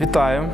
Вітаю!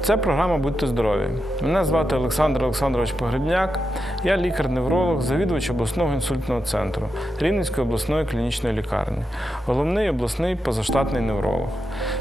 Це програма Будьте здорові. Мене звати Олександр Олександрович Погребняк. Я лікар-невролог, завідувач обласного інсультного центру Рівненської обласної клінічної лікарні, головний обласний позаштатний невролог.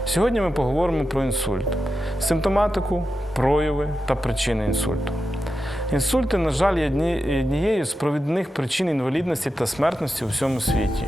Сьогодні ми поговоримо про інсульт, симптоматику, прояви та причини інсульту. Інсульти, на жаль, є однією з провідних причин інвалідності та смертності у всьому світі.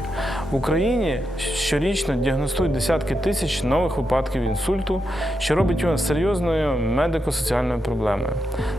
В Україні щорічно діагностують десятки тисяч нових випадків інсульту, що робить його серйозною медико-соціальною проблемою.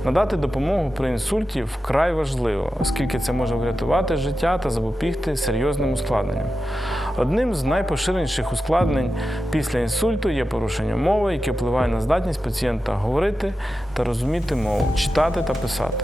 Надати допомогу при інсульті вкрай важливо, оскільки це може врятувати життя та запобігти серйозним ускладненням. Одним з найпоширеніших ускладнень після інсульту є порушення мови, яке впливає на здатність пацієнта говорити та розуміти мову, читати та писати.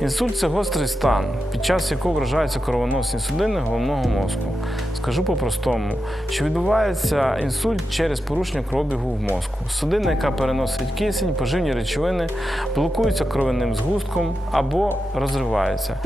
Інсульт це гострий стан, під час якого вражаються кровоносні судини головного мозку. Скажу по-простому, що відбувається інсульт через порушення кровобігу в мозку. Судина, яка переносить кисень, поживні речовини, блокується кровяним згустком або розриваються.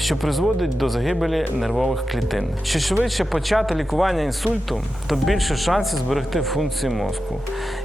Що призводить до загибелі нервових клітин. Що швидше почати лікування інсульту, то більше шансів зберегти функції мозку.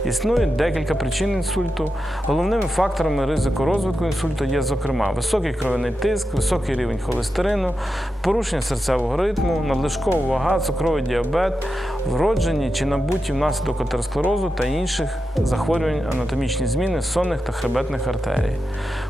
Існує декілька причин інсульту. Головними факторами ризику розвитку інсульту є, зокрема, високий кровяний тиск, високий рівень холестерину, порушення серцевого ритму, надлишкова вага, цукровий діабет, вроджені чи набуті внаслідок атеросклерозу та інших захворювань анатомічні зміни сонних та хребетних артерій.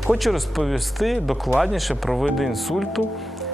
Хочу розповісти докладніше про види інсульту.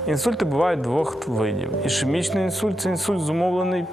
Інсульти бувають двох видів. Ішемічний інсульт це інсульт зумовлений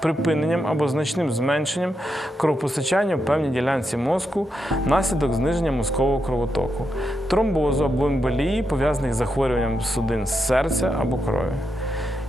припиненням або значним зменшенням кровопостачання в певній ділянці мозку внаслідок зниження мозкового кровотоку, тромбозу або емболії, пов'язаних з захворюванням судин серця або крові.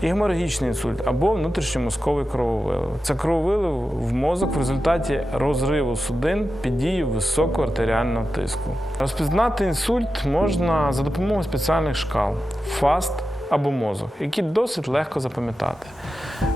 І геморагічний інсульт або внутрішньомозковий крововилив. Це крововилив в мозок в результаті розриву судин під дією високого артеріального тиску. Розпізнати інсульт можна за допомогою спеціальних шкал ФАСТ або мозок, які досить легко запам'ятати.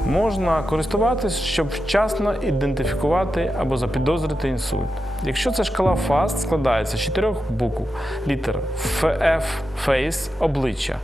Можна користуватись, щоб вчасно ідентифікувати або запідозрити інсульт. Якщо це шкала ФАСТ складається з чотирьох букв літер F, face, обличчя,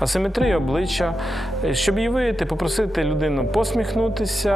асиметрія обличчя. Е, Щоб її виявити, попросити людину посміхнутися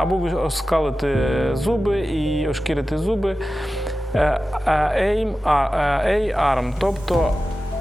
або оскалити зуби і ошкірити зуби. Aim, A, arm, тобто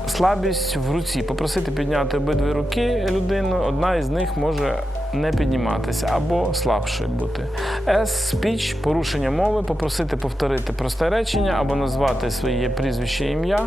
слабість в руці. Попросити підняти обидві руки людину, одна із них може не підніматися або слабшою бути. S – speech, порушення мови, попросити повторити просте речення або назвати своє прізвище ім'я.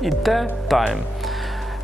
І T – time.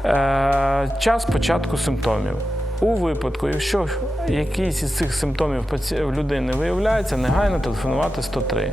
Е, час початку симптомів. У випадку, якщо якийсь із цих симптомів в людини виявляється, негайно телефонувати 103.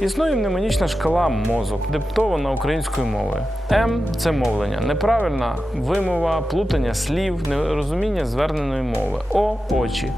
Існує мнемонічна шкала мозок, диктована українською мовою. М це мовлення, неправильна вимова, плутання слів, нерозуміння зверненої мови. О очі.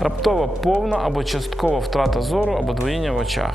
Раптова повна або часткова втрата зору або двоїння в очах.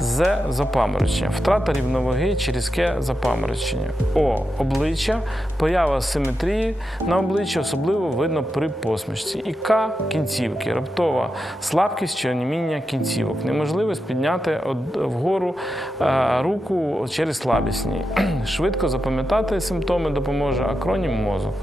З запаморочення, втрата рівноваги чи різке запаморочення. О обличчя, поява симетрії на обличчі особливо видно при посмішці. І К кінцівки, раптова слабкість чи оніміння кінцівок, неможливість підняти од- вгору е, руку через слабісні. Швидко запам'ятати симптоми допоможе акронім мозок.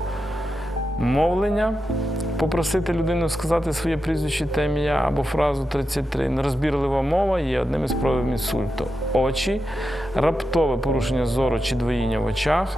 Мовлення, попросити людину сказати своє прізвище та ім'я або фразу 33. Нерозбірлива мова є одним із проявів інсульту. Очі, раптове порушення зору чи двоїння в очах,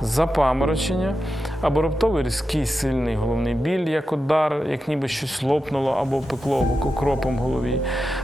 запаморочення або раптовий різкий сильний головний біль, як удар, як ніби щось лопнуло або пекло окропом в голові.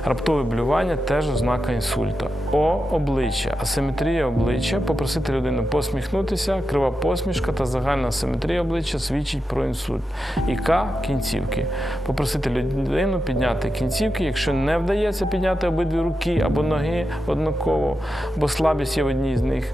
Раптове блювання теж ознака інсульта. О обличчя, асиметрія обличчя, попросити людину посміхнутися, крива посмішка та загальна асиметрія обличчя свідчить про інсульт. І К кінцівки. Попросити людину підняти кінцівки, якщо не вдається підняти обидві руки або ноги однаково, бо слабість є в одній з них.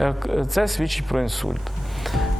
е, Це свідчить про інсульт.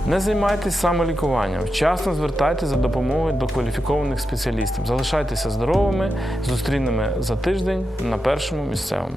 Не займайтесь самолікуванням, вчасно звертайтеся за допомогою до кваліфікованих спеціалістів. Залишайтеся здоровими, зустрінемо за тиждень на першому місцевому.